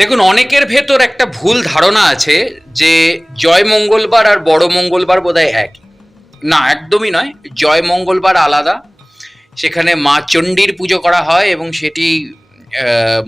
দেখুন, অনেকের ভেতর একটা ভুল ধারণা আছে যে জয় মঙ্গলবার আর বড় মঙ্গলবার বোধহয় একই। না, একদমই নয়। জয় মঙ্গলবার আলাদা। সেখানে মা চণ্ডীর পুজো করা হয় এবং সেটি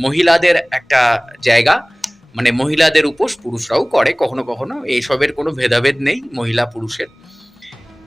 মহিলাদের একটা জায়গা। মানে মহিলাদের উপোস পুরুষরাও করে, কখনো কখনো। এইসবের কোনো ভেদাভেদ নেই, মহিলা পুরুষের।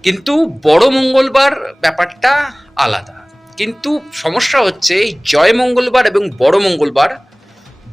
কিন্তু বড় মঙ্গলবার ব্যাপারটা আলাদা। কিন্তু সমস্যা হচ্ছে, এই জয় মঙ্গলবার এবং বড় মঙ্গলবার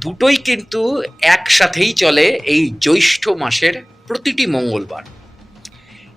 দুটোই কিন্তু একসাথেই চলে এই জ্যৈষ্ঠ মাসের প্রতিটি মঙ্গলবার।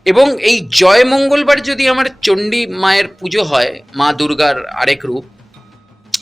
এবং এই জয় মঙ্গলবার যদি আমার চণ্ডী মায়ের পুজো হয়, মা দুর্গার আরেক রূপ,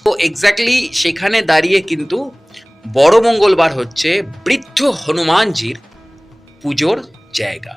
তো এক্স্যাক্টলি সেখানে দাঁড়িয়ে কিন্তু বড় মঙ্গলবার হচ্ছে বৃদ্ধ হনুমানজির পুজোর জায়গা।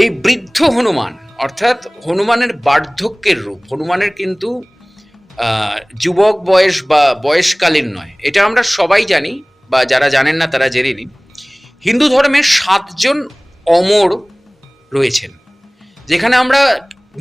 এই বৃদ্ধ হনুমান, অর্থাৎ হনুমানের বার্ধক্যের রূপ, হনুমানের কিন্তু যুবক বয়স বা বয়সকালীন নয়। এটা আমরা সবাই জানি বা যারা জানেন না তারা জেনে নিন। হিন্দু ধর্মে সাতজন অমর রয়েছেন। যেখানে আমরা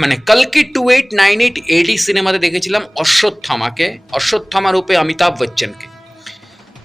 মানে কালকি two eight, nine eight eighty সিনেমাতে দেখেছিলাম অশ্বত্থামাকে অশ্বত্থামা রূপে অমিতাভ বচ্চনকে।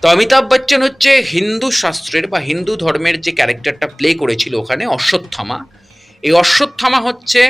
তো অমিতাভ বচ্চন হচ্ছে হিন্দু শাস্ত্রের বা হিন্দু ধর্মের যে ক্যারেক্টারটা প্লে করেছিল ওখানে অশ্বত্থামা। এই অশ্বত্থামা হচ্ছে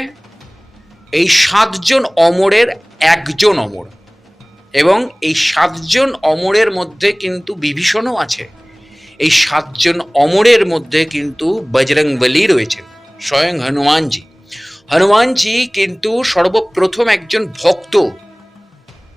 এই সাতজন অমরের একজন অমর। এবং এই সাতজন অমরের মধ্যে কিন্তু বিভীষণও আছে। এই সাতজন অমরের মধ্যে কিন্তু বজরংবলী রয়েছেন, স্বয়ং হনুমানজি। হনুমানজি কিন্তু সর্বপ্রথম একজন ভক্ত।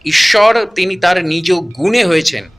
ঈশ্বর তিনি তার নিজ গুণে হয়েছেন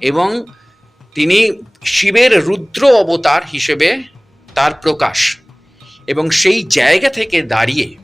এবং তিনি শিবের রুদ্র অবতার হিসেবে তার প্রকাশ এবং সেই জায়গা থেকে দাঁড়িয়ে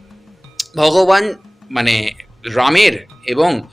ভগবান মানে রামের এবং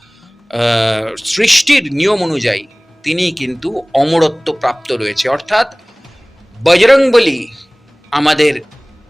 সৃষ্টির নিয়ম অনুযায়ী তিনি কিন্তু অমরত্ব প্রাপ্ত রয়েছে। অর্থাৎ বজরংবলী আমাদের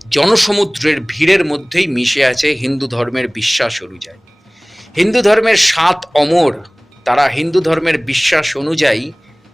জনসমুদ্রের ভিড়ের মধ্যেই মিশে আছে হিন্দু ধর্মের বিশ্বাস অনুযায়ী। হিন্দু ধর্মের সাত অমর, তারা হিন্দু ধর্মের বিশ্বাস অনুযায়ী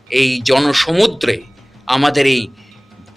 এই জনসমুদ্রে আমাদের এই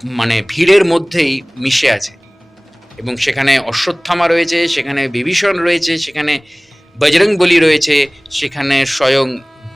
মানে ভিড়ের মধ্যেই মিশে আছে। এবং সেখানে অশ্বত্থামা রয়েছে, সেখানে বিভীষণ রয়েছে, সেখানে বজরংবলী রয়েছে, সেখানে স্বয়ং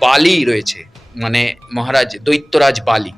বালি রয়েছে মানে মহারাজ দৈত্যরাজ বালি।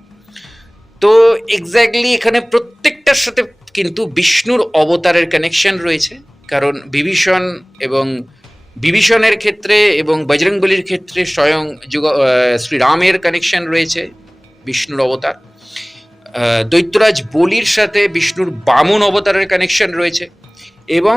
তো এক্স্যাক্টলি এখানে প্রত্যেকটার সাথে কিন্তু বিষ্ণুর অবতারের কানেকশন রয়েছে, কারণ বিভীষণ এবং বিভীষণের ক্ষেত্রে এবং বজরংবলীর ক্ষেত্রে স্বয়ং যুগ শ্রীরামের কানেকশন রয়েছে, বিষ্ণুর অবতার। দৈত্যরাজ বলির সাথে বিষ্ণুর বামন অবতারের কানেকশন রয়েছে এবং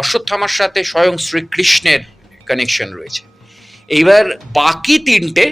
অশ্বত্থামার সাথে স্বয়ং শ্রীকৃষ্ণের কানেকশন রয়েছে। এইবার বাকি তিনটে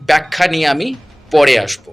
ব্যাখ্যা নিয়ে আমি পরে আসব।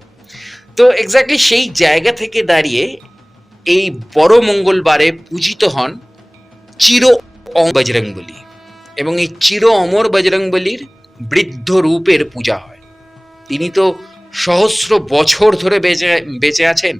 তো এক্স্যাক্টলি সেই জায়গা থেকে দাঁড়িয়ে এই বড় মঙ্গলবারে পূজিত হন চির বজরংবলী এবং এই চির অমর বজরংবলীর বৃদ্ধ রূপের পূজা হয়। তিনি তো সহস্র বছর ধরে বেঁচে বেঁচে আছেন।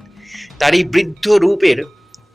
তার এই বৃদ্ধ রূপের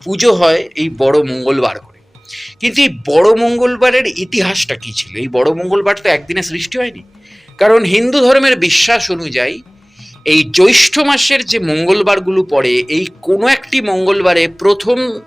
পুজো হয় এই বড় মঙ্গলবার করে। কিন্তু এই বড় মঙ্গলবারের ইতিহাসটা কী ছিল? এই বড় মঙ্গলবার তো একদিনে সৃষ্টি হয়নি। কারণ হিন্দু ধর্মের বিশ্বাস অনুযায়ী এই জ্যৈষ্ঠ মাসের যে মঙ্গলবারগুলো পড়ে, এই কোনো একটি মঙ্গলবারে প্রথম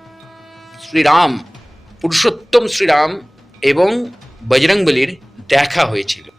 শ্রীরাম, পুরুষোত্তম শ্রীরাম এবং বজরংবলীর দেখা হয়েছিল।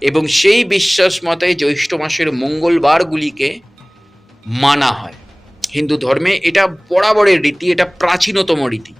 এবং সেই বিশ্বাস মতে জ্যৈষ্ঠ মাসের মঙ্গলবারগুলিকে মানা হয়। হিন্দু ধর্মে এটা বরাবরের রীতি, এটা প্রাচীনতম রীতি।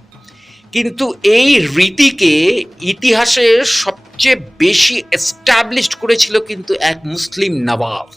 কিন্তু এই রীতিকে ইতিহাসে সবচেয়ে বেশি এস্টাবলিশড করেছিল কিন্তু এক মুসলিম নবাব।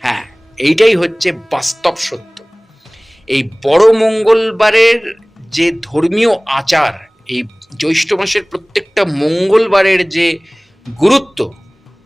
হ্যাঁ এইটাই হচ্ছে বাস্তব সত্য। এই বড় মঙ্গলবারের যে ধর্মীয় আচার, এই জ্যৈষ্ঠ মাসের প্রত্যেকটা মঙ্গলবারের যে গুরুত্ব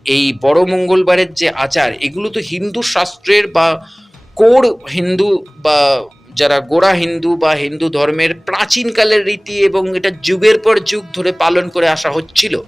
এই বড় মঙ্গলবারের যে আচার, এগুলো তো হিন্দু শাস্ত্রের বা কোর হিন্দু বা যারা গোড়া হিন্দু বা হিন্দু ধর্মের প্রাচীনকালের রীতি এবং এটা যুগের পর যুগ ধরে পালন করে আসা হচ্ছিল।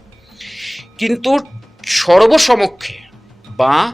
কিন্তু সর্বসমক্ষে বা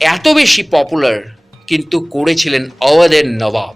এত বেশি পপুলার কিন্তু করেছিলেন অওয়াদের নবাব।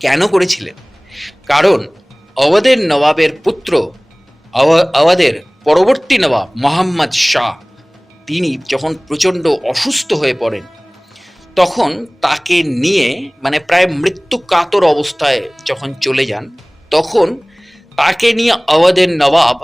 কেন করেছিলেন? কারণ অওয়াদের নবাবের পুত্র আওয়া- আওয়াদের পরবর্তী নবাব মোহাম্মদ শাহ তিনি যখন প্রচণ্ড অসুস্থ হয়ে পড়েন, তখন তাকে নিয়ে মানে প্রায় মৃত্যু কাতর অবস্থায় যখন চলে যান, তখন তাকে নিয়ে আওয়াদের নবাব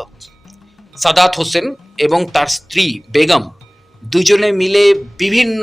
সাদাত হোসেন এবং তার স্ত্রী বেগম দুজনে মিলে বিভিন্ন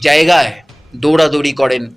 জায়গায় দৌড়াদৌড়ি করেন।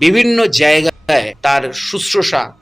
বিভিন্ন জায়গায় তার শুশ্রূষা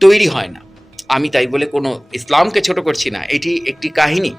তৈরি হয় না। আমি তাই বলে কোনো ইসলামকে ছোট করছি না। এটি একটি কাহিনী।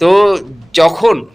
তো যখন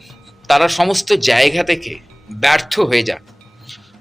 তারা সমস্ত জায়গা থেকে ব্যর্থ হয়ে যান,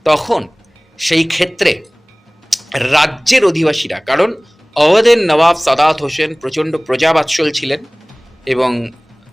তখন সেই ক্ষেত্রে রাজ্যের অধিবাসীরা, কারণ অওধের নবাব সাদাত হোসেন প্রচণ্ড প্রজাবাৎসল ছিলেন এবং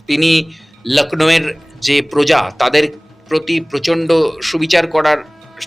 তিনি লখনৌয়ের যে প্রজা, তাদের প্রতি প্রচণ্ড সুবিচার করার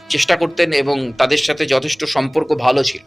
চেষ্টা করতেন এবং তাদের সাথে যথেষ্ট সম্পর্ক ভালো ছিল।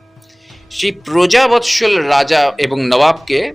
সেই প্রজাবৎসল রাজা এবং নবাবকে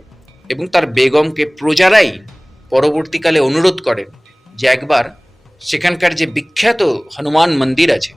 এবং তার বেগমকে প্রজারাই পরবর্তীকালে অনুরোধ করেন যে একবার সেখানকার যে বিখ্যাত হনুমান মন্দির আছে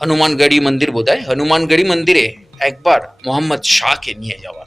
হনুমানগড়ি মন্দির বোধ হয় হনুমানগড়ি মন্দিরে একবার মোহাম্মদ শাহকে নিয়ে যাওয়া।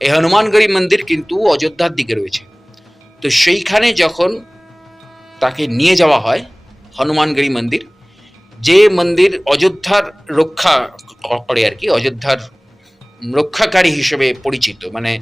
এই হনুমানগড়ি মন্দির কিন্তু অযোধ্যার দিকে রয়েছে। তো সেইখানে যখন তাকে নিয়ে যাওয়া হয় হনুমানগড়ি মন্দির, যে মন্দির অযোধ্যার রক্ষা করে আর কি, অযোধ্যার রক্ষাকারী হিসেবে পরিচিত মানে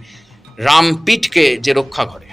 রামপীঠকে যে রক্ষা করে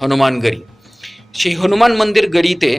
হনুমানগড়ি সেই হনুমান মন্দির গড়িতে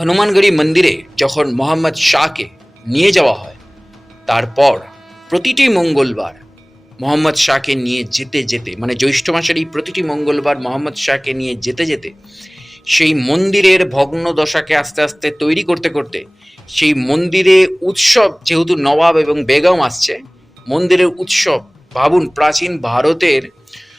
হনুমানগড়ি মন্দিরে যখন মোহাম্মদ শাহকে নিয়ে যাওয়া হয়, তারপর প্রতিটি মঙ্গলবার মোহাম্মদ শাহকে নিয়ে যেতে যেতে মানে জ্যৈষ্ঠ মাসের এই প্রতিটি মঙ্গলবার মোহাম্মদ শাহকে নিয়ে যেতে যেতে, সেই মন্দিরের ভগ্ন দশাকে আস্তে আস্তে তৈরি করতে করতে, সেই মন্দিরে উৎসব যেহেতু নবাব এবং বেগম আসছে, মন্দিরের উৎসব ভাবুন প্রাচীন ভারতের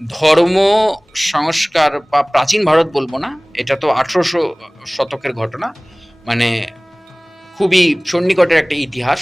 ধর্ম, সংস্কার বা প্রাচীন ভারত বলব না, এটা তো আঠেরোশো শতকের ঘটনা মানে খুবই সন্নিকটের একটা ইতিহাস।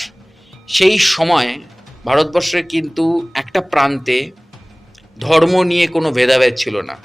সেই সময় ভারতবর্ষের কিন্তু একটা প্রান্তে ধর্ম নিয়ে কোনো ভেদাভেদ ছিল না।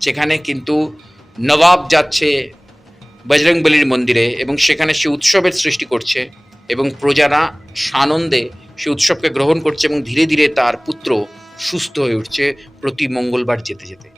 সেখানে কিন্তু নবাব যাচ্ছে বজরংবলির মন্দিরে এবং সেখানে সে উৎসবের সৃষ্টি করছে এবং প্রজারা সানন্দে সে উৎসবকে গ্রহণ করছে এবং ধীরে ধীরে তার পুত্র সুস্থ হয়ে উঠছে প্রতি মঙ্গলবার যেতে যেতে।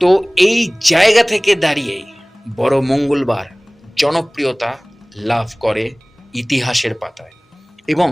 তো এই জায়গা থেকে দাঁড়িয়েই বড় মঙ্গলবার জনপ্রিয়তা লাভ করে ইতিহাসের পাতায় এবং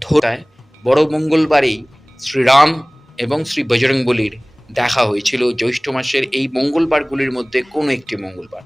ধরায় বড় মঙ্গলবারেই শ্রীরাম এবং শ্রী বজরংবলির দেখা হয়েছিল। জ্যৈষ্ঠ মাসের এই মঙ্গলবারগুলির মধ্যে কোনো একটি মঙ্গলবার।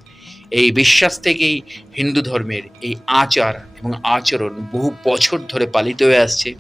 এই বিশ্বাস থেকেই হিন্দু ধর্মের এই আচার এবং আচরণ বহু বছর ধরে পালিত হয়ে আসছে।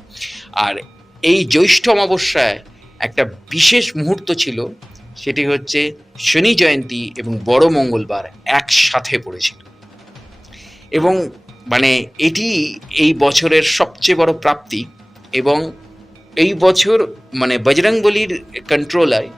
আর এই জ্যৈষ্ঠ অমাবস্যায় একটা বিশেষ মুহূর্ত ছিল, সেটি হচ্ছে শনি জয়ন্তী এবং বড় মঙ্গলবার একসাথে পড়েছিল। এবং মানে এটি এই বছরের সবচেয়ে বড় প্রাপ্তি এবং এই বছর মানে বজরংবলির কন্ট্রোলায়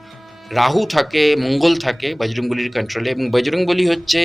রাহু থাকে, মঙ্গল থাকে বজরংবলির কন্ট্রোলে এবং বজরংবলী হচ্ছে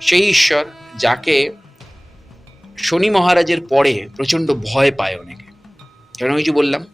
সেই ঈশ্বর যাকে শনি মহারাজের পরে প্রচণ্ড ভয় পায় অনেকে। কেন কিছু বললাম?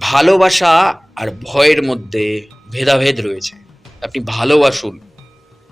ভালোবাসা আর ভয়ের মধ্যে ভেদাভেদ রয়েছে। আপনি ভালোবাসুন,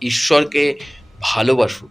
ঈশ্বরকে ভালোবাসুন।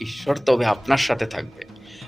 ঈশ্বর তবে আপনার সাথে থাকবে।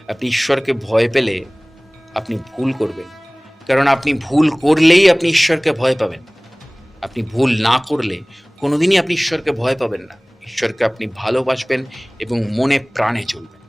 আপনি ঈশ্বরকে ভয় পেলে আপনি ভুল করবেন। কারণ আপনি ভুল করলেই আপনি ঈশ্বরকে ভয় পাবেন। আপনি ভুল না করলে কোনোদিনই আপনি ঈশ্বরকে ভয় পাবেন না। ঈশ্বরকে আপনি ভালোবাসবেন এবং মনে প্রাণে চলবেন।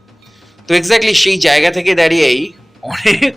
তো এক্স্যাক্টলি সেই জায়গা থেকে দাঁড়িয়েই অনেক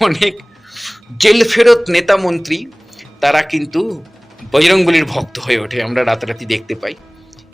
অনেক জেল ফেরত নেতা মন্ত্রী, তারা কিন্তু বজরংবলির ভক্ত হয়ে ওঠে, আমরা রাতারাতি দেখতে পাই।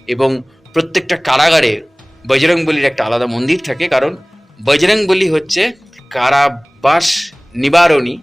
এবং প্রত্যেকটা কারাগারে বজরংবলির একটা আলাদা মন্দির থাকে, কারণ বজরংবলী হচ্ছে কারাবাস নিবারণী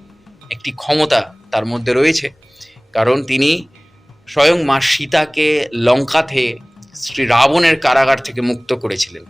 একটি ক্ষমতা তার মধ্যে রয়েছে। কারণ তিনি স্বয়ং মা সীতাকে লঙ্কাতে শ্রী রাবণের কারাগার থেকে মুক্ত করেছিলেন।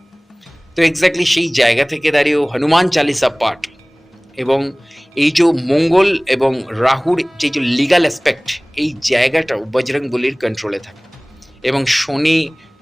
তো এক্স্যাক্টলি সেই জায়গা থেকে দাঁড়িয়েও হনুমান চালিসা পাঠ এবং এই যে মঙ্গল এবং রাহুর যে যে লিগাল অ্যাসপেক্ট এই জায়গাটাও বজরং বলির কন্ট্রোলে থাকে। এবং শনি,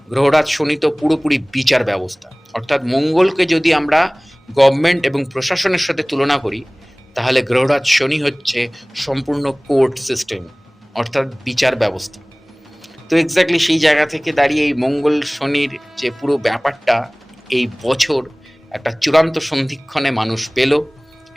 গ্রহরাজ শনি তো পুরোপুরি বিচার ব্যবস্থা। অর্থাৎ মঙ্গলকে যদি আমরা গভর্নমেন্ট এবং প্রশাসনের সাথে তুলনা করি, তাহলে গ্রহরাজ শনি হচ্ছে সম্পূর্ণ কোর্ট সিস্টেম অর্থাৎ বিচার ব্যবস্থা। তো এক্স্যাক্টলি সেই জায়গা থেকে দাঁড়িয়ে এই মঙ্গল শনির যে পুরো ব্যাপারটা, এই বছর একটা চূড়ান্ত সন্ধিক্ষণে মানুষ পেল।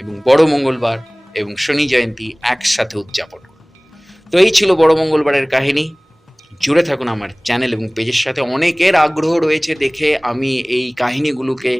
এবং বড় মঙ্গলবার এবং শনি জয়ন্তী একসাথে উদযাপন করল তো এই ছিল বড় মঙ্গলবারের কাহিনী। জুড়ে থাকুন আমার চ্যানেল এবং পেজের সাথে। অনেকের আগ্রহ রয়েছে দেখে আমি এই কাহিনীগুলোকে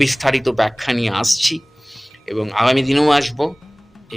বিস্তারিত ব্যাখ্যা নিয়ে আসছি এবং আগামী দিনেও আসব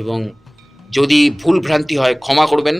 এবং যদি ভুল ভ্রান্তি হয় ক্ষমা করবেন,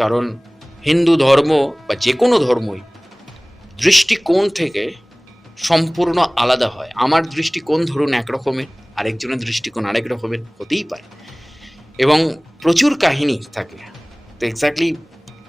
কারণ হিন্দু ধর্ম বা যে কোনো ধর্মই দৃষ্টিকোণ থেকে সম্পূর্ণ আলাদা হয়। আমার দৃষ্টিকোণ ধরুন এক রকমের আরেকজনের দৃষ্টিকোণ আরেক রকমের হতেই পারে। এবং প্রচুর কাহিনী থাকে। তো এক্স্যাক্টলি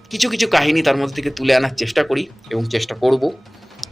কিছু কিছু কাহিনী তার মধ্যে থেকে তুলে আনার চেষ্টা করি এবং চেষ্টা করব।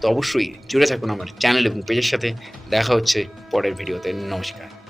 তো অবশ্যই জুড়ে থাকুন আমার চ্যানেল এবং পেজের সাথে। দেখা হচ্ছে পরের ভিডিওতে নমস্কার।